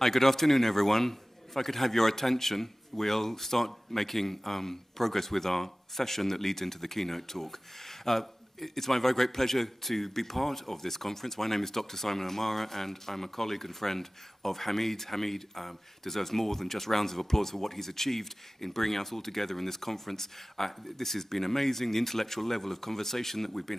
Hi, good afternoon, everyone. If I could have your attention, we'll start making um, progress with our session that leads into the keynote talk. Uh, it's my very great pleasure to be part of this conference. My name is Dr. Simon O'Meara, and I'm a colleague and friend of Hamid. Hamid um, deserves more than just rounds of applause for what he's achieved in bringing us all together in this conference. Uh, this has been amazing. The intellectual level of conversation that we've been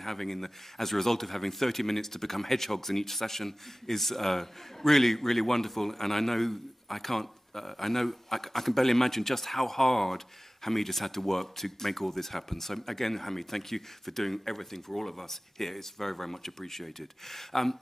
having in the, as a result of having 30 minutes to become hedgehogs in each session is uh, really, really wonderful. And I know I can't, uh, I know I, I can barely imagine just how hard Hamid has had to work to make all this happen. So, again, Hamid, thank you for doing everything for all of us here. It's very, very much appreciated. Um,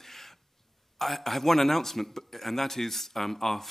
I, I, have one announcement, and that is um, our,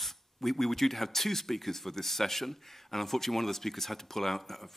we, we, were due to have two speakers for this session, and unfortunately, one of the speakers had to pull out uh,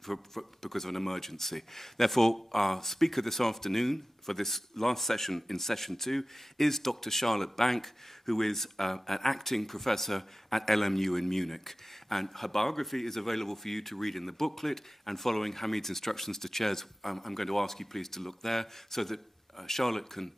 for, for, because of an emergency. Therefore, our speaker this afternoon for this last session in session two is Dr. Charlotte Bank, who is uh, an acting professor at LMU in Munich. And her biography is available for you to read in the booklet. And following Hamid's instructions to chairs, um, I'm going to ask you please to look there so that uh, Charlotte can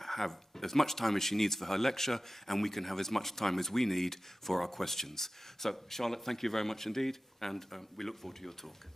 have as much time as she needs for her lecture, and we can have as much time as we need for our questions. So, Charlotte, thank you very much indeed, and um, we look forward to your talk.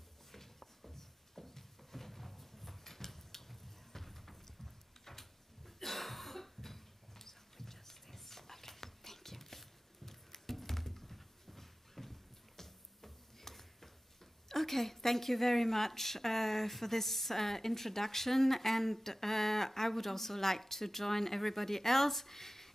Okay, thank you very much uh, for this uh, introduction. And uh, I would also like to join everybody else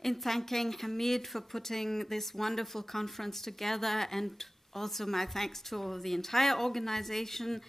in thanking Hamid for putting this wonderful conference together, and also my thanks to the entire organization.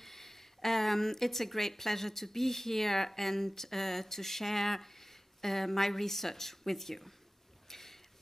Um, it's a great pleasure to be here and uh, to share uh, my research with you.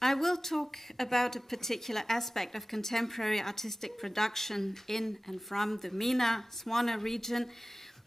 I will talk about a particular aspect of contemporary artistic production in and from the MENA Swana region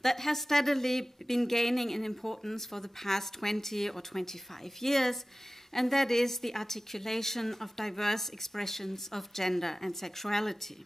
that has steadily been gaining in importance for the past 20 or 25 years, and that is the articulation of diverse expressions of gender and sexuality.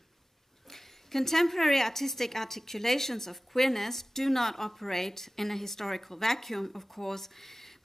Contemporary artistic articulations of queerness do not operate in a historical vacuum, of course,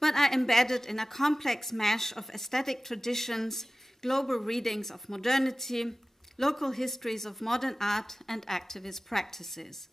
but are embedded in a complex mesh of aesthetic traditions, global readings of modernity, local histories of modern art, and activist practices.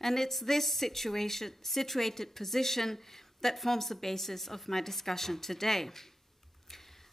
And it's this situation, situated position that forms the basis of my discussion today.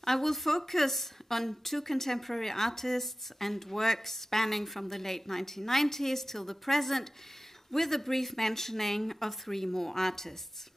I will focus on two contemporary artists and works spanning from the late 1990s till the present, with a brief mentioning of three more artists.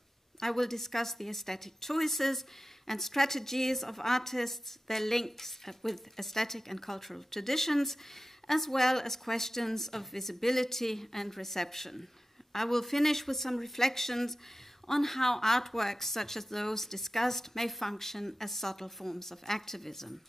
I will discuss the aesthetic choices and strategies of artists, their links with aesthetic and cultural traditions, as well as questions of visibility and reception. I will finish with some reflections on how artworks such as those discussed may function as subtle forms of activism.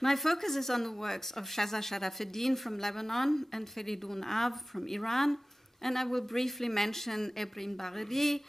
My focus is on the works of Shaza Sharafeddin from Lebanon and Ferydoun Ave from Iran, and I will briefly mention Ebrin Bagheri, uh,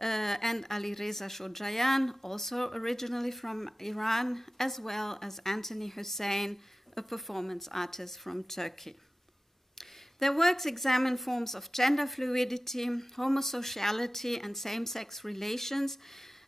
Uh, and Ali Reza Shojaian, also originally from Iran, as well as Anthony Hussein, a performance artist from Turkey. Their works examine forms of gender fluidity, homosociality, and same sex relations,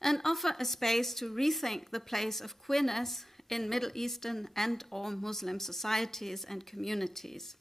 and offer a space to rethink the place of queerness in Middle Eastern and or Muslim societies and communities.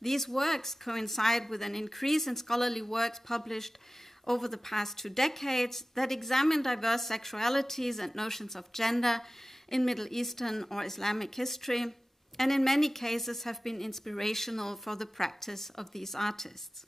These works coincide with an increase in scholarly works published over the past two decades that examine diverse sexualities and notions of gender in Middle Eastern or Islamic history, and in many cases have been inspirational for the practice of these artists.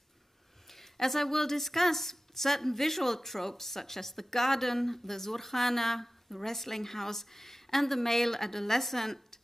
As I will discuss, certain visual tropes such as the garden, the zurkhana, the wrestling house, and the male adolescent,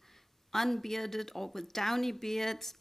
unbearded or with downy beards,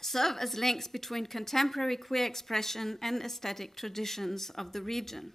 serve as links between contemporary queer expression and aesthetic traditions of the region.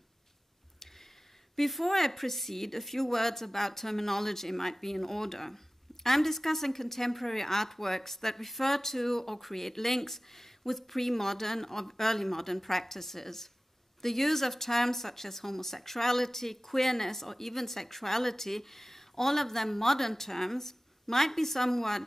Before I proceed, a few words about terminology might be in order. I'm discussing contemporary artworks that refer to or create links with pre modern or early modern practices. The use of terms such as homosexuality, queerness, or even sexuality, all of them modern terms, might be somewhat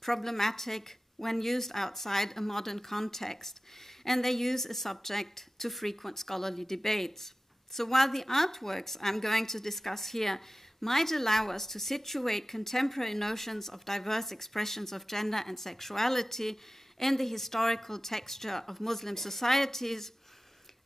problematic when used outside a modern context, and they use a subject to frequent scholarly debates. So while the artworks I'm going to discuss here might allow us to situate contemporary notions of diverse expressions of gender and sexuality in the historical texture of Muslim societies.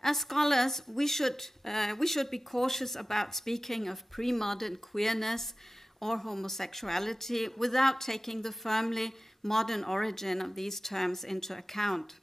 As scholars, we should, uh, we should be cautious about speaking of pre modern queerness or homosexuality without taking the firmly modern origin of these terms into account.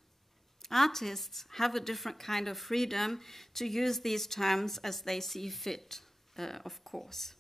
Artists have a different kind of freedom to use these terms as they see fit, uh, of course.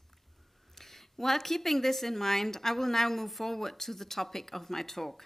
While keeping this in mind, I will now move forward to the topic of my talk.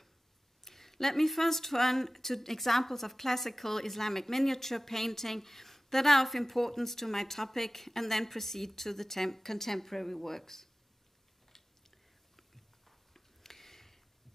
Let me first turn to examples of classical Islamic miniature painting that are of importance to my topic and then proceed to the contemporary works.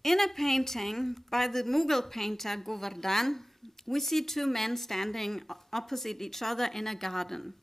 In a painting by the Mughal painter Govardhan, we see two men standing opposite each other in a garden.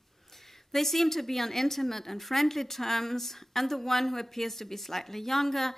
They seem to be on intimate and friendly terms, and the one who appears to be slightly younger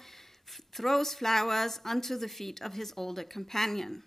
f- throws flowers onto the feet of his older companion.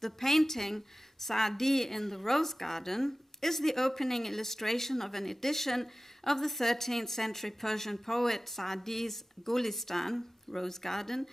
The painting, Saadi in the Rose Garden, is the opening illustration of an edition of the 13th century Persian poet Saadi's Gulistan, Rose Garden,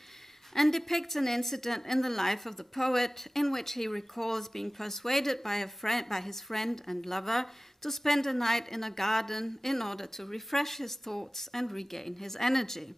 and depicts an incident in the life of the poet in which he recalls being persuaded by, a friend, by his friend and lover to spend a night in a garden in order to refresh his thoughts and regain his energy.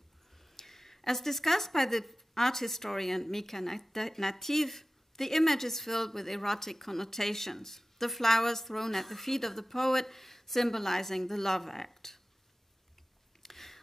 As discussed by the art historian Mika Natif, the image is filled with erotic connotations, the flowers thrown at the feet of the poet symbolizing the love act.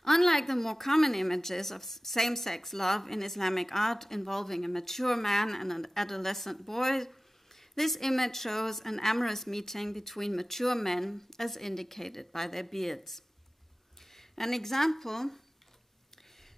Unlike the more common images of same sex love in Islamic art involving a mature man and an adolescent boy, this image shows an amorous meeting between mature men as indicated by their beards. An example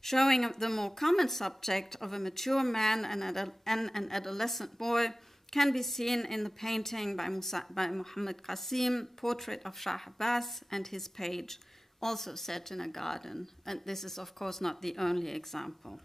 showing the more common subject of a mature man and, an adolescent boy can be seen in the painting by, Musa, by Muhammad Qasim, Portrait of Shah Abbas, and his page also set in a garden, and this is, of course, not the only example.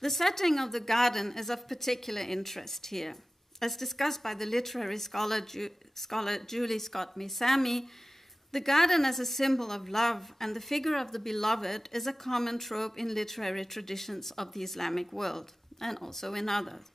The setting of the garden is of particular interest here. As discussed by the literary scholar, Ju- scholar Julie Scott Meisami, the garden as a symbol of love and the figure of the beloved is a common trope in literary traditions of the Islamic world and also in others.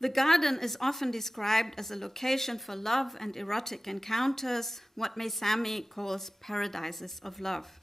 The garden is often described as a location for love and erotic encounters, what Meisami calls paradises of love.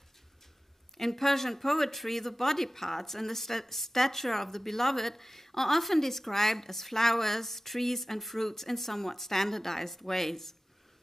In Persian poetry, the body parts and the st- stature of the beloved are often described as flowers, trees, and fruits in somewhat standardized ways.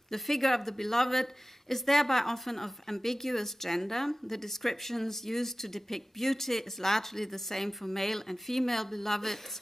The figure of the beloved is thereby often of ambiguous gender. The descriptions used to depict beauty is largely the same for male and female beloveds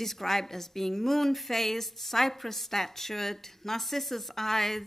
described as being moon faced, cypress statured, narcissus eyed,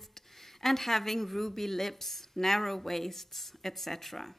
and having ruby lips, narrow waists, etc.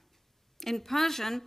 In Persian,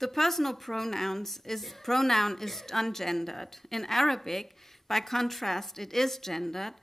the personal pronouns is, pronoun is ungendered. In Arabic, by contrast, it is gendered,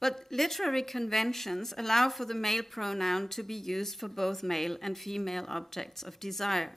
but literary conventions allow for the male pronoun to be used for both male and female objects of desire.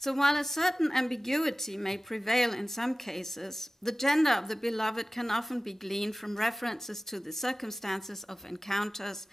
So, while a certain ambiguity may prevail in some cases, the gender of the beloved can often be gleaned from references to the circumstances of encounters,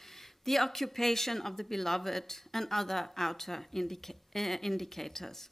the occupation of the beloved, and other outer indica- uh, indicators.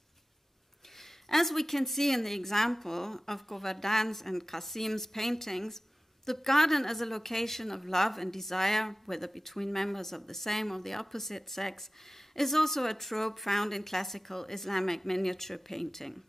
As we can see in the example of Govardhan's and Qasim's paintings, the garden as a location of love and desire, whether between members of the same or the opposite sex, is also a trope found in classical Islamic miniature painting.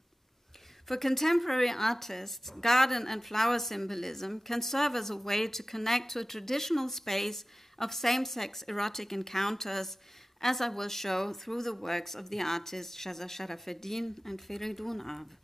For contemporary artists, garden and flower symbolism can serve as a way to connect to a traditional space of same sex erotic encounters, as I will show through the works of the artists Shaza Sharafeddin and Ferydoun Ave.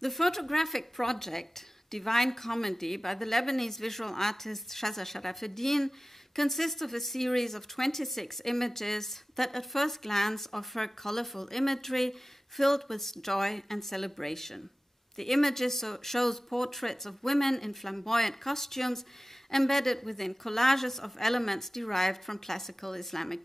The photographic project Divine Comedy by the Lebanese visual artist Shaza Sharafeddin consists of a series of 26 images that at first glance offer colorful imagery filled with joy and celebration. The images so shows portraits of women in flamboyant costumes embedded within collages of elements derived from classical Islamic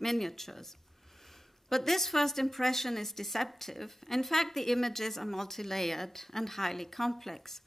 miniatures. But this first impression is deceptive. In fact, the images are multi layered and highly complex.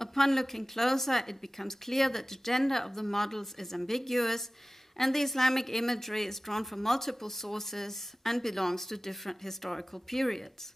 Upon looking closer, it becomes clear that the gender of the models is ambiguous, and the Islamic imagery is drawn from multiple sources and belongs to different historical periods.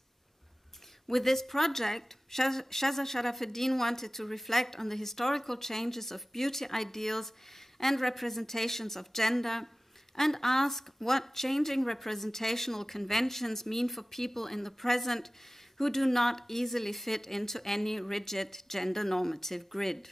With this project, Shaza Sharafuddin wanted to reflect on the historical changes of beauty ideals and representations of gender and ask what changing representational conventions mean for people in the present who do not easily fit into any rigid gender normative grid.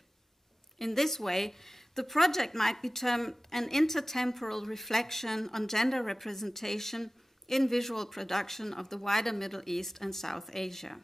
In this way, the project might be termed an intertemporal reflection on gender representation in visual production of the wider Middle East and South Asia.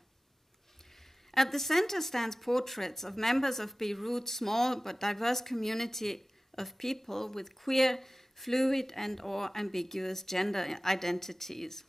At the center stands portraits of members of Beirut's small but diverse community of people with queer, fluid, and or ambiguous gender identities.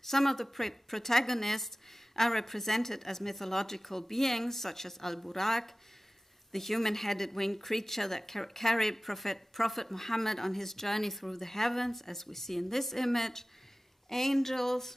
Some of the protagonists are represented as mythological beings such as Al Buraq, the human headed winged creature that car- carried Prophet, Prophet Muhammad on his journey through the heavens, as we see in this image, angels,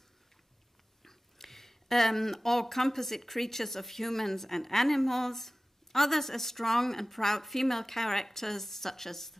um, or composite creatures of humans and animals, others as strong and proud female characters such as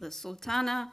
the sultana,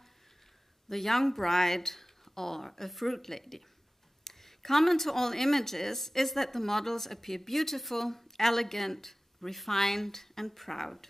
the young bride, or a fruit lady. Common to all images is that the models appear beautiful, elegant, refined, and proud.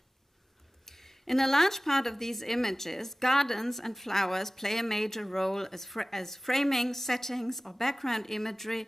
In a large part of these images, gardens and flowers play a major role as, fr- as framing, settings, or background imagery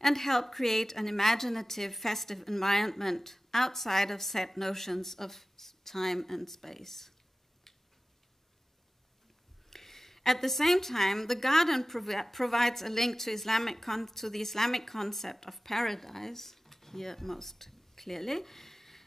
and help create an imaginative, festive environment outside of set notions of time and space. At the same time, the garden prov- provides a link to, Islamic con- to the Islamic concept of paradise, here most clearly,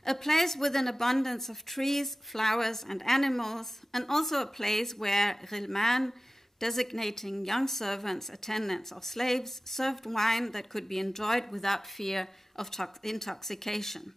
a place with an abundance of trees, flowers, and animals, and also a place where ghilman, designating young servants, attendants, or slaves, served wine that could be enjoyed without fear of to- intoxication.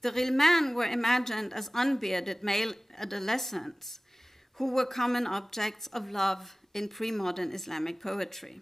The ghilman were imagined as unbearded male adolescents who were common objects of love in pre modern Islamic poetry.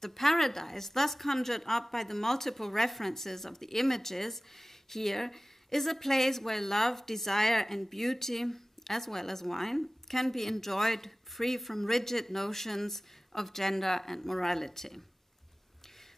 The paradise, thus conjured up by the multiple references of the images here, is a place where love, desire, and beauty, as well as wine, can be enjoyed free from rigid notions of gender and morality.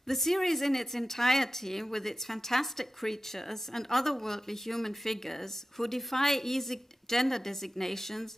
The series in its entirety, with its fantastic creatures and otherworldly human figures who defy easy gender designations,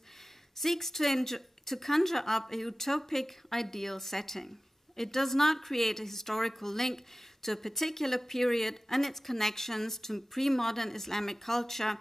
seeks to, to conjure up a utopic ideal setting. It does not create a historical link to a particular period, and its connections to pre modern Islamic culture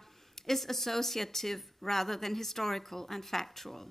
is associative rather than historical and factual.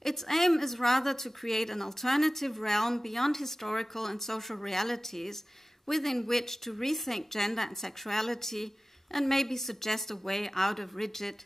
Its aim is rather to create an alternative realm beyond historical and social realities within which to rethink gender and sexuality and maybe suggest a way out of rigid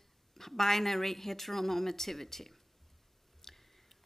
binary heteronormativity.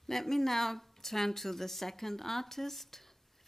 Let me now turn to the second artist,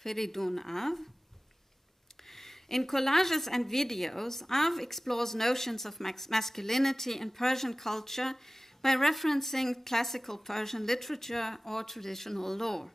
Ferydoun Ave. In collages and videos, Ave explores notions of masculinity in Persian culture by referencing classical Persian literature or traditional lore.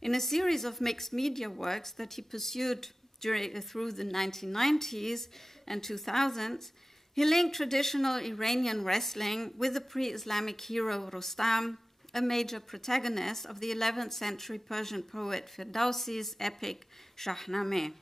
In a series of mixed media works that he pursued during, through the 1990s and 2000s, he linked traditional Iranian wrestling with the pre Islamic hero Rostam, a major protagonist of the 11th century Persian poet Ferdowsi's epic Shahnameh.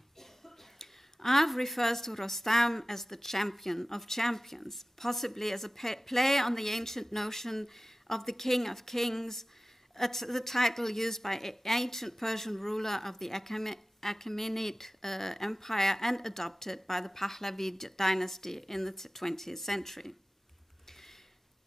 Ave refers to Rostam as the champion of champions, possibly as a play on the ancient notion of the king of kings, the title used by ancient Persian ruler of the Achaemenid uh, Empire and adopted by the Pahlavi dynasty in the 20th century.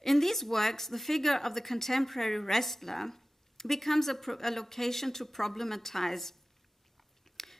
In these works, the figure of the contemporary wrestler becomes a, pro- a location to problematize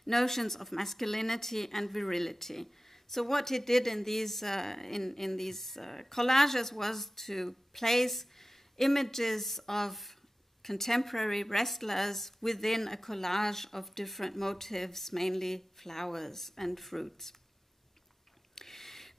notions of masculinity and virility. So what he did in these uh, in in these uh, collages was to place images of contemporary wrestlers within a collage of different motifs, mainly flowers and fruits.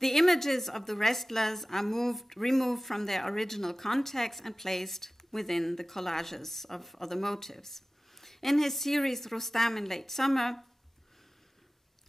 The images of the wrestlers are moved, removed from their original context and placed within the collages of other motifs. In his series Rustam in Late Summer,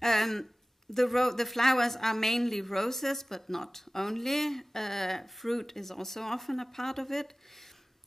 um, the, the flowers are mainly roses, but not only. Uh, fruit is also often a part of it.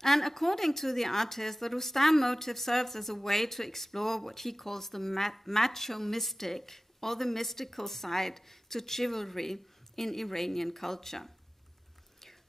And according to the artist, the Rustam motif serves as a way to explore what he calls the macho mystic or the mystical side to chivalry in Iranian culture.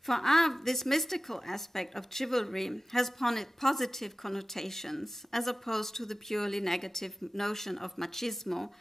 For Ave, this mystical aspect of chivalry has positive connotations as opposed to the purely negative notion of machismo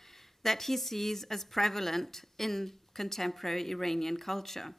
that he sees as prevalent in contemporary Iranian culture.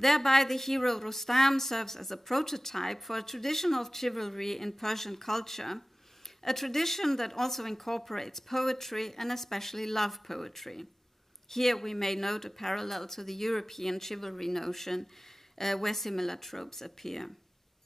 Thereby, the hero Rustam serves as a prototype for a tradition of chivalry in Persian culture, a tradition that also incorporates poetry and especially love poetry. Here we may note a parallel to the European chivalry notion, uh, where similar tropes appear.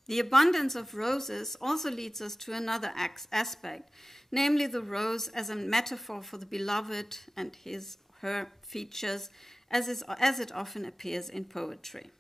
The abundance of roses also leads us to another aspect, namely the rose as a metaphor for the beloved and his her features as, is, as it often appears in poetry.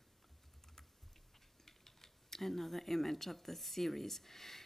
Another image of the series.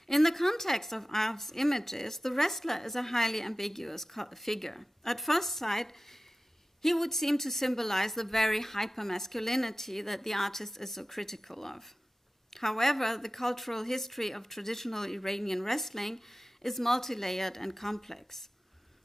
In the context of Ave's images, the wrestler is a highly ambiguous figure. At first sight, he would seem to symbolize the very hypermasculinity that the artist is so critical of. However, the cultural history of traditional Iranian wrestling is multi layered and complex.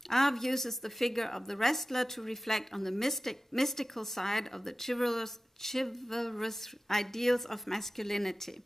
Ave uses the figure of the wrestler to reflect on the mystic, mystical side of the chivalrous, chivalrous ideals of masculinity.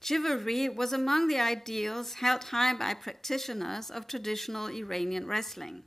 Chivalry was among the ideals held high by practitioners of traditional Iranian wrestling.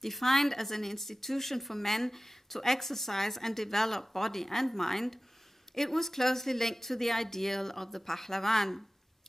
Defined as an institution for men to exercise and develop body and mind, it was closely linked to the ideal of the Pahlavan,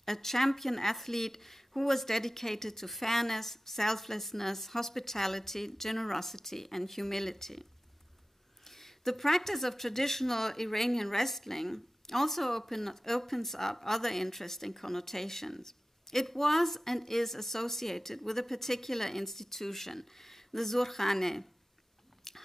a champion athlete who was dedicated to fairness, selflessness, hospitality, generosity, and humility. The practice of traditional Iranian wrestling also open, opens up other interesting connotations. It was and is associated with a particular institution, the Zurkhane,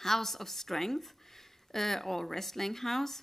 House of Strength, uh, or Wrestling House,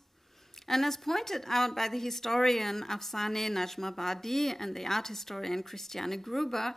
and as pointed out by the historian Afsaneh Najmabadi and the art historian Christiane Gruber,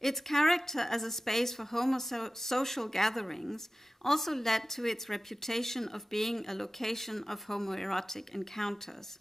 its character as a space for homosocial gatherings also led to its reputation of being a location of homoerotic encounters.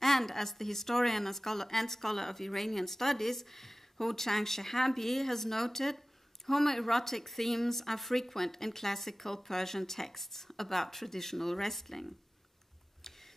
And as the historian and scholar, and scholar of Iranian studies, Houchang Chehabi, has noted, homoerotic themes are frequent in classical Persian texts about traditional wrestling.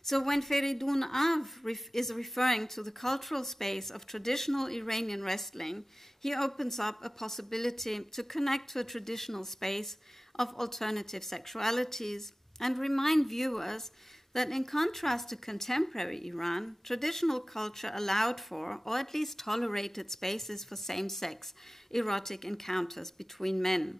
So when Ferydoun Ave is referring to the cultural space of traditional Iranian wrestling, he opens up a possibility to connect to a traditional space of alternative sexualities and remind viewers that in contrast to contemporary Iran, traditional culture allowed for, or at least tolerated, spaces for same sex erotic encounters between men.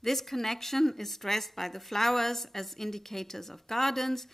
This connection is stressed by the flowers as indicators of gardens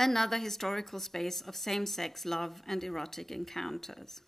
another historical space of same sex love and erotic encounters.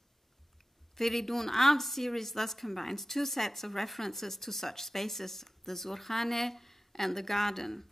Ferydoun Ave's series thus combines two sets of references to such spaces the Zurkhane and the garden.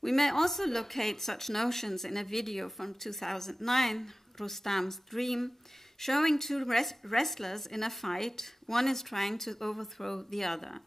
We may also locate such notions in a video from 2009, Rustam's Dream, showing two wrestlers in a fight. One is trying to overthrow the other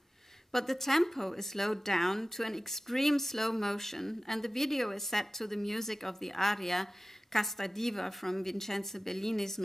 but the tempo is slowed down to an extreme slow motion, and the video is set to the music of the aria Casta Diva from Vincenzo Bellini's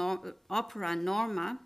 opera Norma.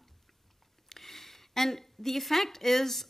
And the effect is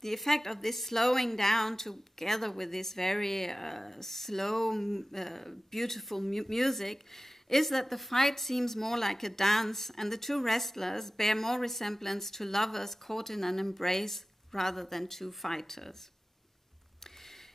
the effect of this slowing down together with this very uh, slow, uh, beautiful mu- music is that the fight seems more like a dance, and the two wrestlers bear more resemblance to lovers caught in an embrace rather than two fighters.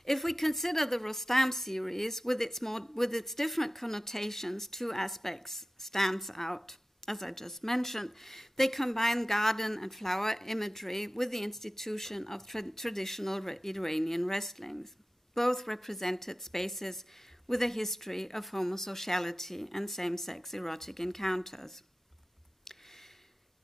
If we consider the Rostam series with its, more, with its different connotations, two aspects stands out. As I just mentioned, they combine garden and flower imagery with the institution of tra- traditional Iranian wrestlings. Both represented spaces with a history of homosociality and same sex erotic encounters.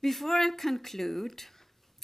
Before I conclude,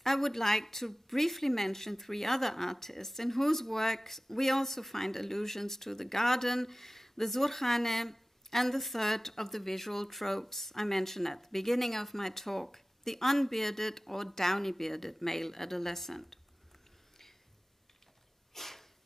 I would like to briefly mention three other artists in whose works we also find allusions to the garden, the Zurkhane, and the third of the visual tropes I mentioned at the beginning of my talk, the unbearded or downy bearded male adolescent.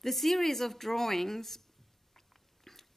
The series of drawings,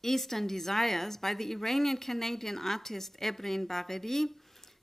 Eastern Desires, by the Iranian Canadian artist Ebrin Bagheri,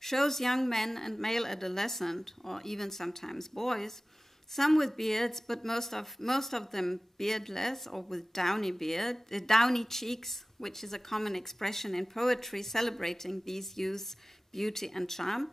shows young men and male adolescent, or even sometimes boys, some with beards, but most of, most of them beardless or with downy beard, uh, downy cheeks, which is a common expression in poetry celebrating these youths' beauty and charm.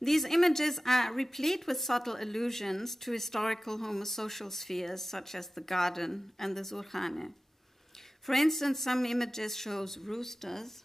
These images are replete with subtle allusions to historical homosocial spheres such as the garden and the Zurkhane. For instance, some images shows roosters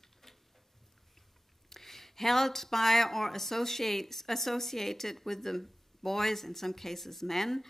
held by or associate, associated with the boys, in some cases men,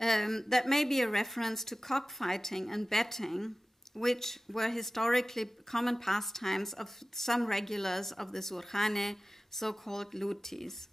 um, that may be a reference to cockfighting and betting, which were historically common pastimes of some regulars of the Zurkhane, so called lutis.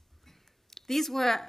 These were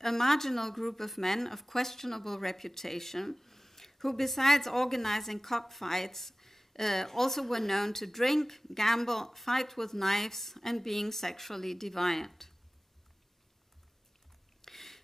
a marginal group of men of questionable reputation who, besides organizing cockfights, uh, also were known to drink, gamble, fight with knives, and being sexually deviant.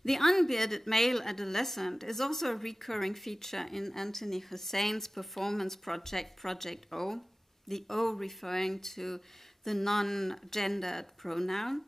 The unbearded male adolescent is also a recurring feature in Anthony Hussein's performance project, Project O, the O referring to the non gendered pronoun,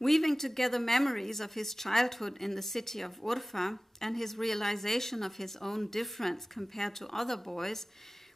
weaving together memories of his childhood in the city of Urfa and his realization of his own difference compared to other boys,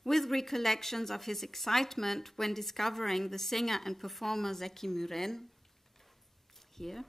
with recollections of his excitement when discovering the singer and performer Zeki Müren. Here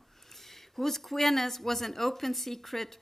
whose queerness was an open secret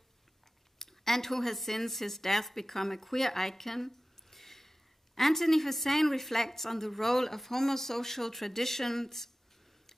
and who has since his death become a queer icon. Anthony Hussein reflects on the role of homosocial traditions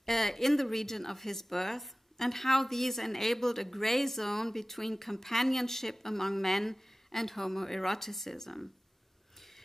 uh, in the region of his birth and how these enabled a gray zone between companionship among men and homoeroticism.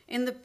In the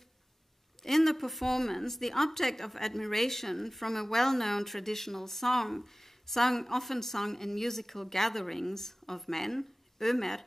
in the performance, the object of admiration from a well known traditional song sung, often sung in musical gatherings of men, Ömer,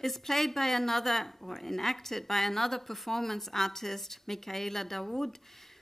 is played by another or enacted by another performance artist, Michaela Dawood,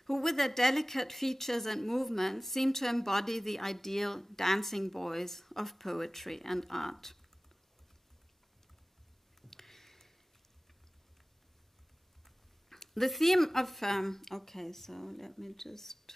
who, with their delicate features and movements, seem to embody the ideal dancing boys of poetry and art. The theme of, um, okay, so let me just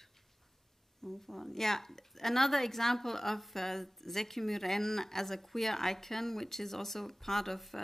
move on. Yeah, another example of uh, Zeki Müren as a queer icon, which is also part of uh,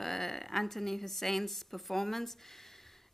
Anthony Hussein's performance,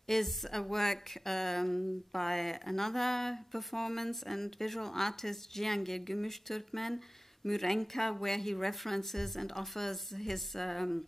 is a work um, by another performance and visual artist, Cihangir Gümüş Türkmen, Mürenka, where he references and offers his um,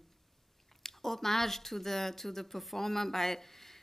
homage to the, to the performer by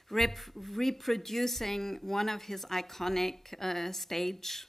rep- reproducing one of his iconic uh, stage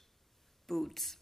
boots.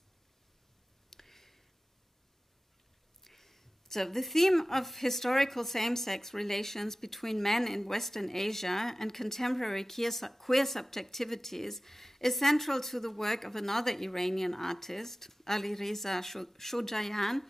So, the theme of historical same sex relations between men in Western Asia and contemporary queer, queer subjectivities is central to the work of another Iranian artist, Ali Reza Shojaian,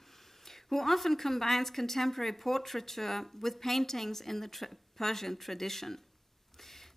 who often combines contemporary portraiture with paintings in the tra- Persian tradition.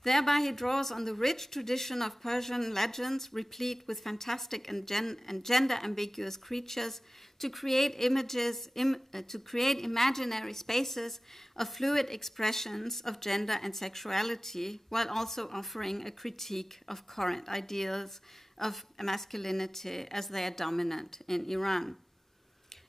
Thereby, he draws on the rich tradition of Persian legends, replete with fantastic and, gen- and gender ambiguous creatures, to create images, Im- uh, to create imaginary spaces of fluid expressions of gender and sexuality, while also offering a critique of current ideals of masculinity as they are dominant in Iran.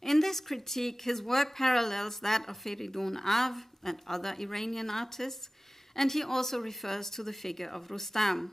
In this critique, his work parallels that of Ferydoun Ave and other Iranian artists and he also refers to the figure of Rustam.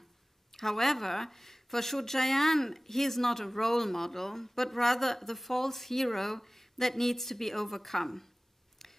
However, for Shojaian, he is not a role model, but rather the false hero that needs to be overcome.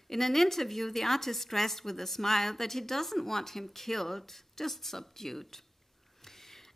In an interview, the artist stressed with a smile that he doesn't want him killed, just subdued.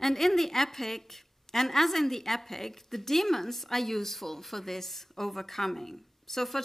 And in the epic, and as in the epic, the demons are useful for this overcoming. So for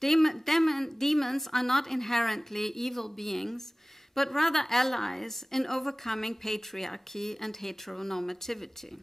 demon, demons are not inherently evil beings, but rather allies in overcoming patriarchy and heteronormativity.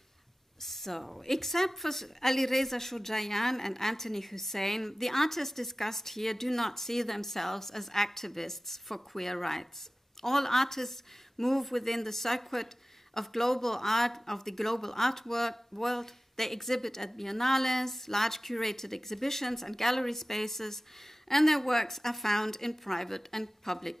So, except for Ali Reza Shojaian and Anthony Hussein, the artists discussed here do not see themselves as activists for queer rights. All artists move within the circuit of global art of the global art world. They exhibit at biennales, large curated exhibitions, and gallery spaces, and their works are found in private and public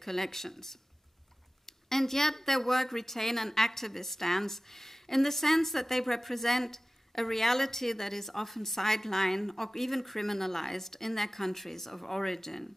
collections. And yet, their work retain an activist stance in the sense that they represent a reality that is often sidelined or even criminalized in their countries of origin.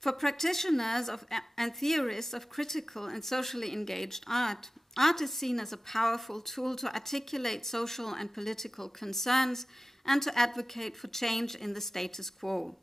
For practitioners of, and theorists of critical and socially engaged art, art is seen as a powerful tool to articulate social and political concerns and to advocate for change in the status quo.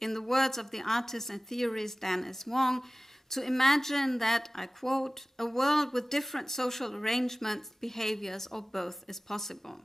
In the words of the artist and theorist Dan S. Wang, to imagine that, I quote, a world with different social arrangements, behaviors, or both is possible.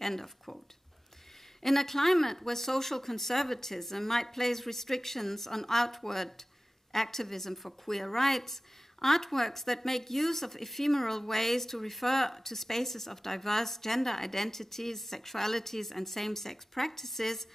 End of quote. In a climate where social conservatism might place restrictions on outward activism for queer rights, artworks that make use of ephemeral ways to refer to spaces of diverse gender identities, sexualities, and same sex practices,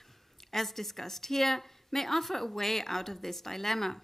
as discussed here, may offer a way out of this dilemma.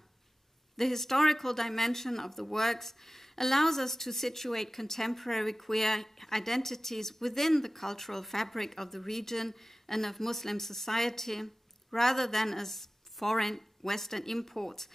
The historical dimension of the works allows us to situate contemporary queer identities within the cultural fabric of the region and of Muslim society, rather than as foreign Western imports,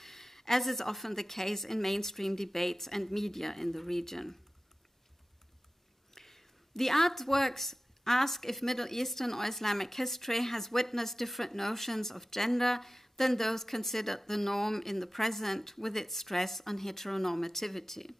as is often the case in mainstream debates and media in the region. The artworks ask if Middle Eastern or Islamic history has witnessed different notions of gender than those considered the norm in the present with its stress on heteronormativity.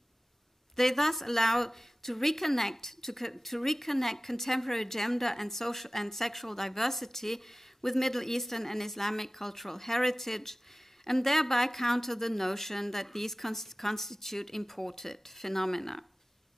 They thus allow to reconnect to, to reconnect contemporary gender and social and sexual diversity with Middle Eastern and Islamic cultural heritage, and thereby counter the notion that these constitute imported phenomena.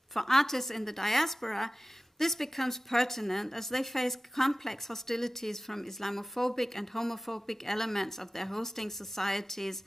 For artists in the diaspora, this becomes pertinent as they face complex hostilities from Islamophobic and homophobic elements of their hosting societies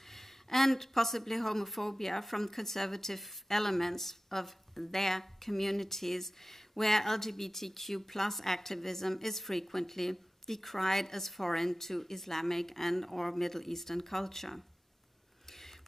and possibly homophobia from conservative elements of their communities where LGBTQ plus activism is frequently decried as foreign to Islamic and or Middle Eastern culture.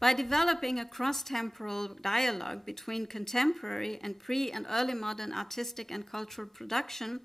By developing a cross temporal dialogue between contemporary and pre and early modern artistic and cultural production,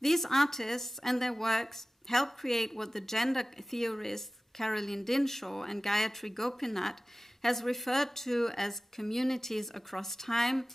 these artists and their works help create what the gender theorists Carolyn Dinshaw and Gayatri Gopinath has referred to as communities across time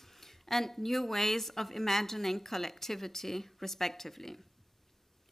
and new ways of imagining collectivity, respectively.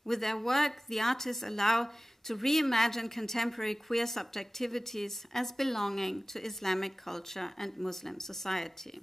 With their work, the artists allow to reimagine contemporary queer subjectivities as belonging to Islamic culture and Muslim society.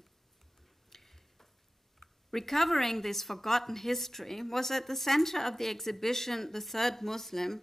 Recovering this forgotten history was at the center of the exhibition The Third Muslim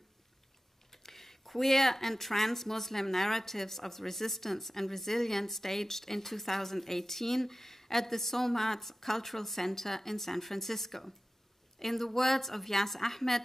Queer and Trans Muslim Narratives of Resistance and Resilience, staged in 2018 at the SOMART Cultural Center in San Francisco. In the words of Yas Ahmed,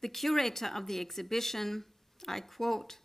the curator of the exhibition, I quote,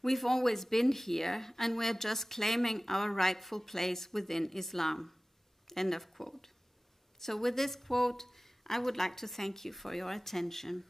We've always been here, and we're just claiming our rightful place within Islam. End of quote. So, with this quote, I would like to thank you for your attention.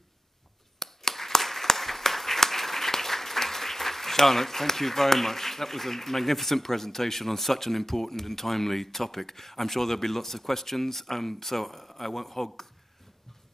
Charlotte, thank you very much. That was a magnificent presentation on such an important and timely topic. I'm sure there'll be lots of questions, um, so I won't hog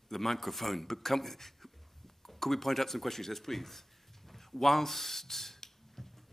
the microphone. But could we point out some questions? Yes, please. Whilst,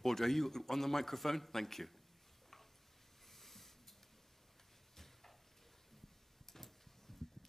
Audrey, are you on the microphone? Thank you.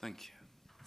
Thank you.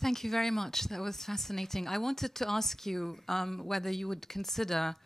Thank you very much. That was fascinating. I wanted to ask you um, whether you would consider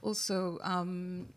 also um,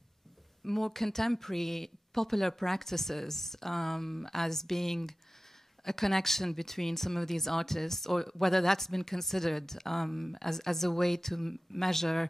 more contemporary popular practices um, as being a connection between some of these artists, or whether that's been considered um, as, as a way to measure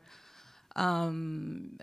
um,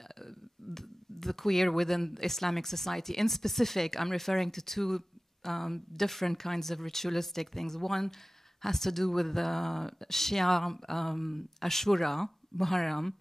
the queer within Islamic society. In specific, I'm referring to two um, different kinds of ritualistic things. One has to do with the Shia um, Ashura, Muharram,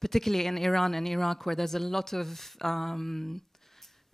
particularly in Iran and Iraq, where there's a lot of um,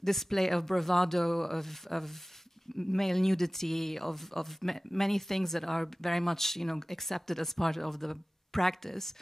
display of bravado, of, of male nudity, of, of ma many things that are very much you know accepted as part of the practice,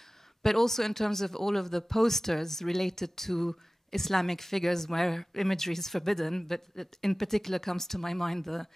but also in terms of all of the posters related to Islamic figures where imagery is forbidden, but in particular comes to my mind the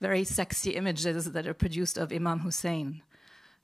very sexy images that are produced of Imam Hussein.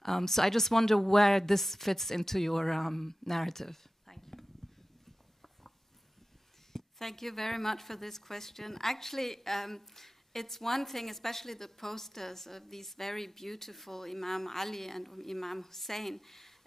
Um, so I just wonder where this fits into your um, narrative. Thank you. Thank you very much for this question. Actually, um, it's one thing, especially the posters of these very beautiful Imam Ali and Imam Hussein.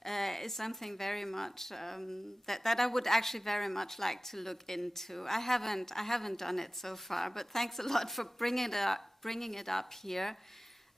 Uh, is something very much um, that, that I would actually very much like to look into. I haven't I haven't done it so far, but thanks a lot for bringing it up, bringing it up here.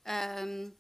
Um,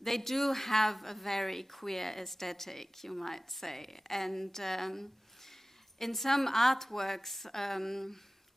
they do have a very queer aesthetic, you might say, and um, in some artworks.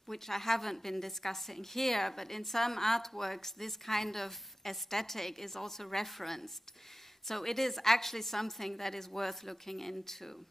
Which I haven't been discussing here, but in some artworks, this kind of aesthetic is also referenced. So it is actually something that is worth looking into.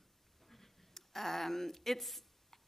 Um, it's,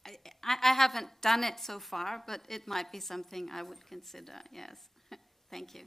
I, I, haven't done it so far, but it might be something I would consider, yes. Thank you.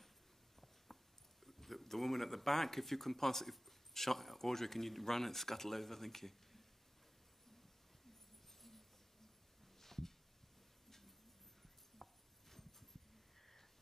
The, the, woman at the back, if you can pass it, Audrey, can you run and scuttle over? Thank you.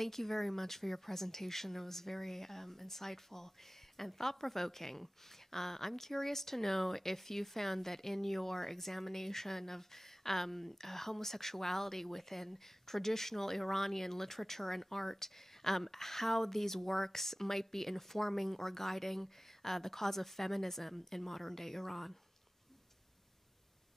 Thank you very much for your presentation. It was very um, insightful and thought provoking. Uh, I'm curious to know if you found that in your examination of um, uh, homosexuality within traditional Iranian literature and art, um, how these works might be informing or guiding uh, the cause of feminism in modern day Iran.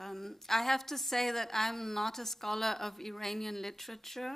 Um, I have to say that I'm not a scholar of Iranian literature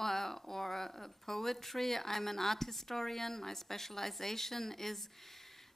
or, or uh, poetry. I'm an art historian. My specialization is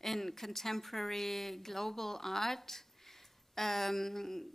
in contemporary global art. Um,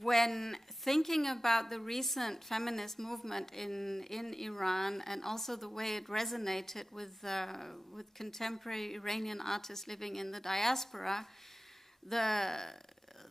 when thinking about the recent feminist movement in, in Iran and also the way it resonated with, uh, with contemporary Iranian artists living in the diaspora, the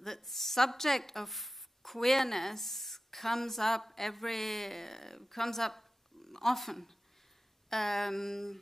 the subject of queerness comes up every comes up often. Um,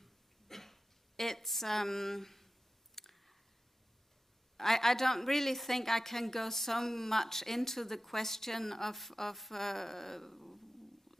it's um, I, I, don't really think I can go so much into the question of of uh,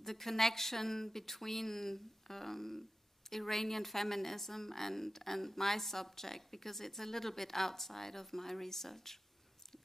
the connection between um, Iranian feminism and and my subject because it's a little bit outside of my research.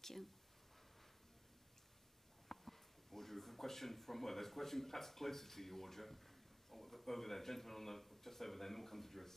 Thank you. Audrey, a question from, well, there's a question perhaps closer to you, Audrey. Oh, over there, gentleman on the, just over there, and we'll come to Dris.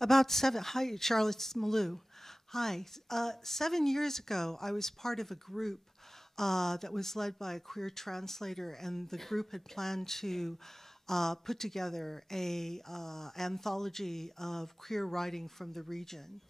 About seven, hi, Charlotte Malou. Hi. Uh, seven years ago, I was part of a group uh, that was led by a queer translator, and the group had planned to uh, put together a uh, anthology of queer writing from the region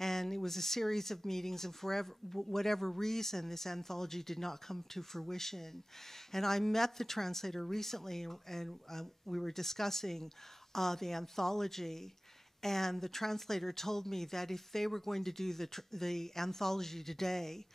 and it was a series of meetings and for whatever reason this anthology did not come to fruition. And i met the translator recently and uh, we were discussing uh, the anthology. And the translator told me that if they were going to do the, the anthology today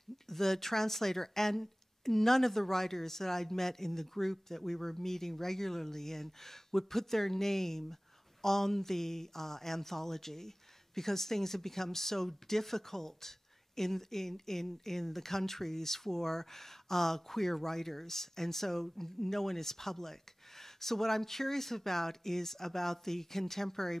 the translator and none of the writers that i'd met in the group that we were meeting regularly in would put their name on the uh, anthology because things have become so difficult in in in in the countries for uh, queer writers, and so no one is public. So what I'm curious about is about the contemporary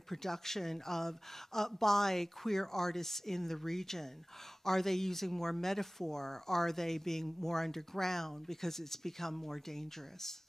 production of uh, by queer artists in the region. Are they using more metaphor? Are they being more underground because it's become more dangerous?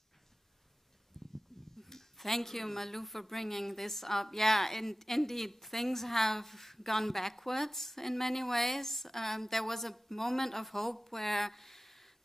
Thank you, Malu, for bringing this up. Yeah, in, indeed, things have gone backwards in many ways. Um, there was a moment of hope where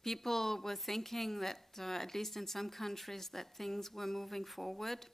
people were thinking that, uh, at least in some countries, that things were moving forward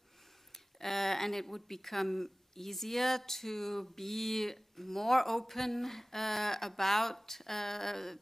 uh, and it would become easier to be more open uh, about uh,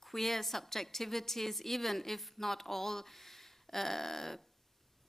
queer subjectivities, even if not all uh,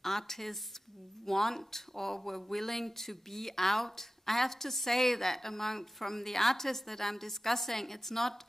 artists want or were willing to be out. I have to say that among from the artists that I'm discussing, it's not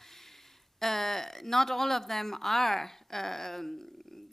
uh, not all of them are um,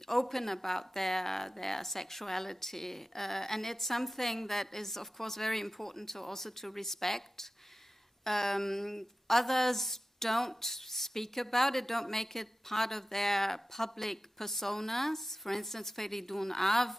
open about their their sexuality, uh, and it's something that is of course very important to also to respect. Um, others don't speak about it, don't make it part of their public personas. For instance, Ferydoun Ave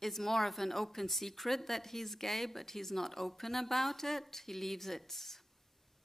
is more of an open secret that he's gay, but he's not open about it. He leaves it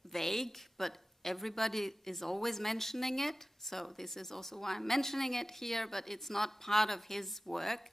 vague, but everybody is always mentioning it. So this is also why I'm mentioning it here, but it's not part of his work.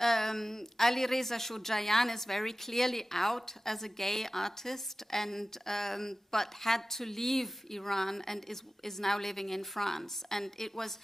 Um, Ali Reza Shojaian is very clearly out as a gay artist, and um, but had to leave Iran and is is now living in France. And it was,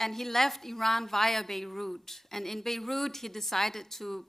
and he left Iran via Beirut. And in Beirut, he decided to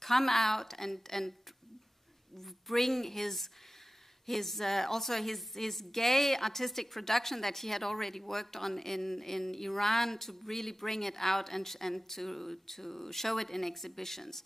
come out and and bring his his uh, also his his gay artistic production that he had already worked on in, in Iran to really bring it out and and to to show it in exhibitions.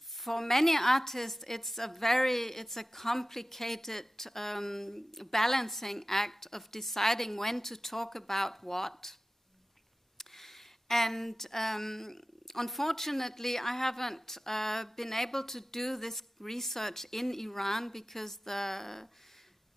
For many artists, it's a very it's a complicated um, balancing act of deciding when to talk about what. And um, unfortunately, I haven't uh, been able to do this research in Iran because the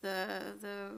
the the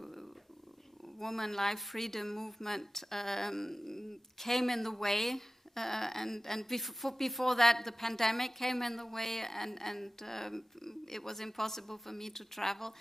woman life freedom movement um, came in the way, uh, and and before, before that, the pandemic came in the way, and and um, it was impossible for me to travel.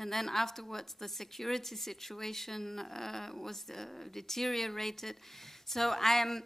And then afterwards, the security situation uh, was uh, deteriorated. So I am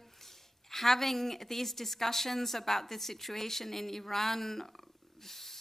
having these discussions about the situation in Iran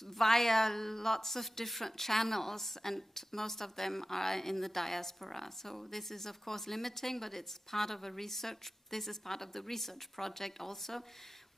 via lots of different channels, and most of them are in the diaspora. So this is, of course, limiting, but it's part of a research. This is part of the research project also.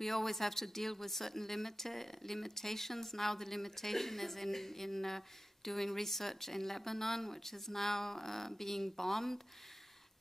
We always have to deal with certain limita- limitations. Now the limitation is in in uh, doing research in Lebanon, which is now uh, being bombed,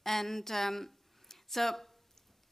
and um, so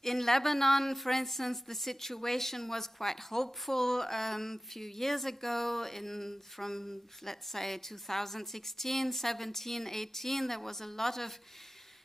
in Lebanon, for instance, the situation was quite hopeful um, a few years ago. In from let's say 2016, 17, 18, there was a lot of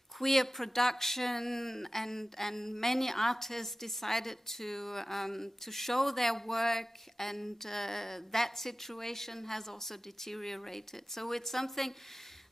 queer production, and and many artists decided to um, to show their work, and uh, that situation has also deteriorated. So it's something.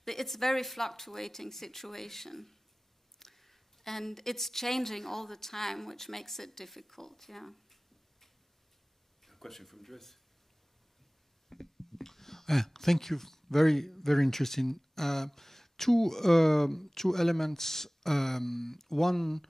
It's very fluctuating situation and it's changing all the time, which makes it difficult. Yeah. A question from Dries. Uh, thank you. Very, very interesting. Uh, two, um, two elements. Um, one,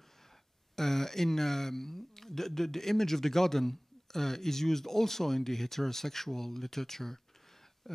uh, in um, the, the, the image of the garden uh, is used also in the heterosexual literature, uh,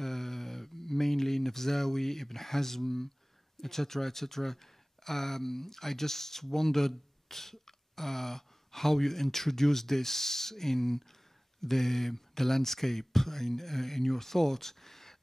mainly Nafzawi, Ibn Hazm, etc., etc um, I just wondered uh, how you introduce this in the the landscape in uh, in your thoughts.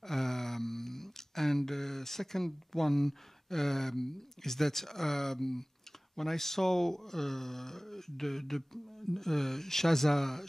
Um, and uh, second one um, is that um, when I saw uh, the the uh, Chaza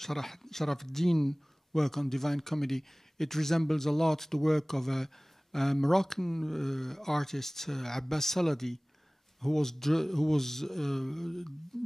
Sharaf work on Divine Comedy, it resembles a lot the work of a, a Moroccan uh, artist Abbas Saladi who was who was uh,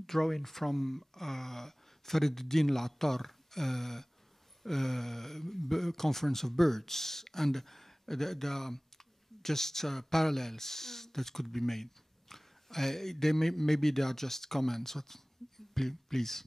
drawing from uh, Fariduddin Al-Attar uh, uh, Conference of Birds and the, the just uh, parallels that could be made. they may, maybe they are just comments, but please.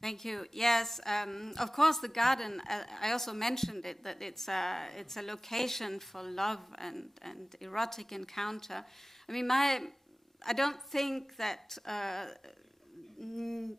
Thank you. Yes, um, of course, the garden. Uh, I also mentioned it that it's a it's a location for love and and erotic encounter. I mean, my I don't think that uh,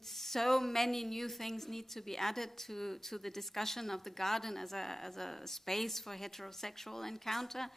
so many new things need to be added to, to the discussion of the garden as a, as a space for heterosexual encounter.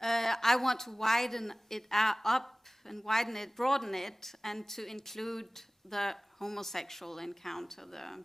Uh, I want to widen it up and widen it, broaden it, and to include the homosexual encounter, the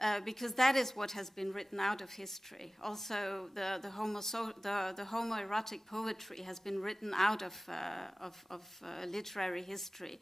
uh, because that is what has been written out of history. Also, the, the, homo, the, the homoerotic poetry has been written out of, uh, of, of uh, literary history.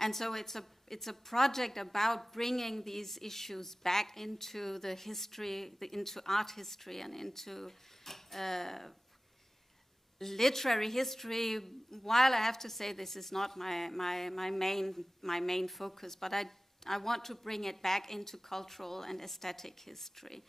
And so it's a, it's a project about bringing these issues back into the history, the, into art history, and into uh, literary history. While I have to say this is not my, my, my, main, my main focus, but I I want to bring it back into cultural and aesthetic history.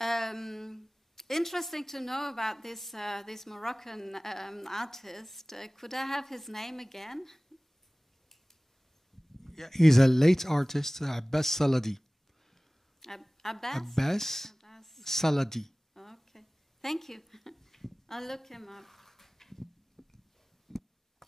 Um, interesting to know about this, uh, this Moroccan um, artist. Uh, could I have his name again? Yeah, he's a late artist, uh, Abbas Saladi. Ab- Abbas? Abbas Abbas. Saladi. Okay. Thank you. I'll look him up.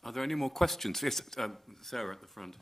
Are there any more questions? Yes, um, Sarah at the front.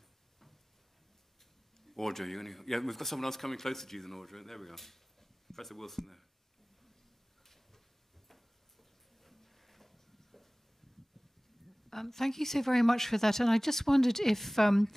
Audrey, you only, yeah, we've got someone else coming closer to you than Audrey. There we go. Professor Wilson there. Um, thank you so very much for that. And I just wondered if, um,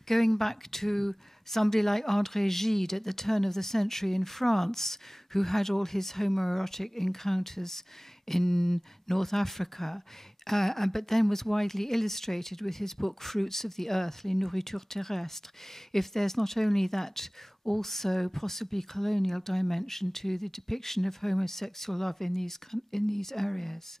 going back to somebody like André Gide at the turn of the century in France, who had all his homoerotic encounters in North Africa, uh, but then was widely illustrated with his book Fruits of the Earth, Les Nourritures Terrestres, if there's not only that also possibly colonial dimension to the depiction of homosexual love in these, in these areas.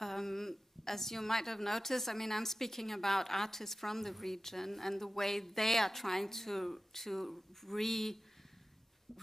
Um, as you might have noticed, I mean, I'm speaking about artists from the region and the way they are trying to to re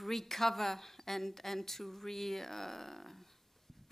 recover and and to re uh,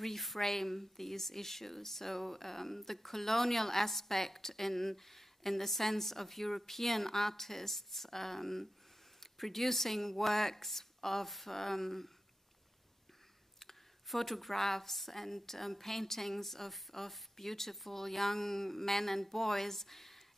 reframe these issues. So um, the colonial aspect in in the sense of European artists um, producing works of um, photographs and um, paintings of, of beautiful young men and boys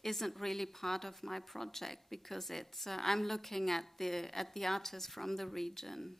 isn't really part of my project because it's uh, I'm looking at the at the artists from the region.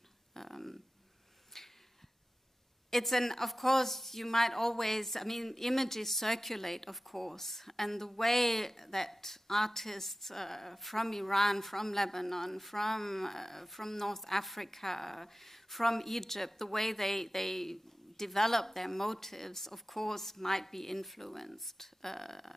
It's an of course you might always I mean images circulate of course. And the way that artists uh, from Iran, from Lebanon, from uh, from North Africa from Egypt, the way they, they develop their motives, of course, might be influenced, uh,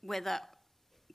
whether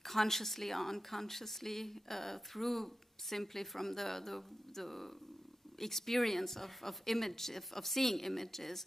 consciously or unconsciously, uh, through simply from the, the, the experience of, of image, of, of seeing images.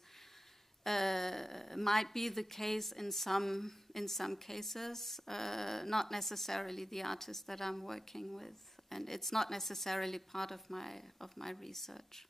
Uh, might be the case in some in some cases, uh, not necessarily the artist that I'm working with and it's not necessarily part of my of my research.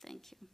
Thank you.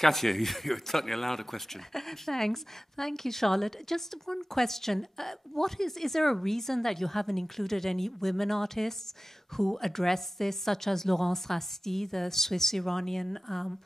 Katia, you're certainly allowed a question. Thanks. Thank you, Charlotte. Just one question. Uh, what is, is there a reason that you haven't included any women artists who address this, such as Laurence Rasti, the Swiss Iranian um,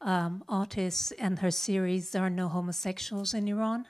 um, artist, and her series, There Are No Homosexuals in Iran?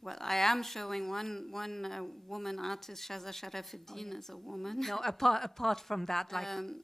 Well, I am showing one one uh, woman artist, Chaza Charafeddine, as a woman. No, apart apart from that, like um,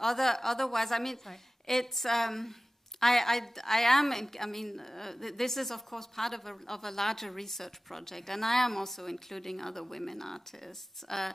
other otherwise, I mean, Sorry. It's. Um, I, I, I am, I mean, uh, this is of course part of a, of a larger research project, and I am also including other women artists. Uh,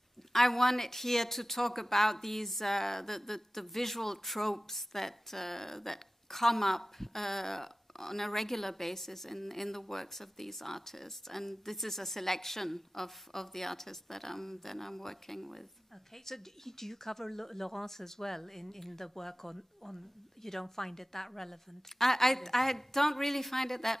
I wanted here to talk about these, uh, the, the, the, visual tropes that, uh, that come up uh, on a regular basis in, in the works of these artists. And this is a selection of, of the artists that I'm, that I'm working with. Okay, so do you cover Laurence as well in, in the work on, on, you don't find it that relevant? I, I, I don't really find it that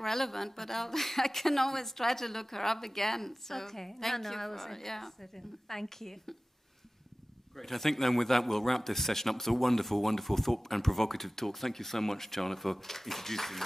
relevant, but I'll, I can always try to look her up again. So okay, thank no, no, you I was for, interested yeah. in, thank you. Great. I think then with that we'll wrap this session up. It's a wonderful, wonderful thought and provocative talk. Thank you so much, Charlotte, for introducing me.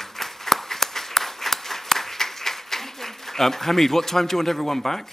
Um, Hamid, what time do you want everyone back?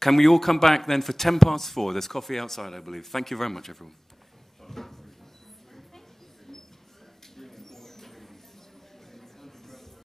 Can we all come back then for 10 past four? There's coffee outside, I believe. Thank you very much, everyone.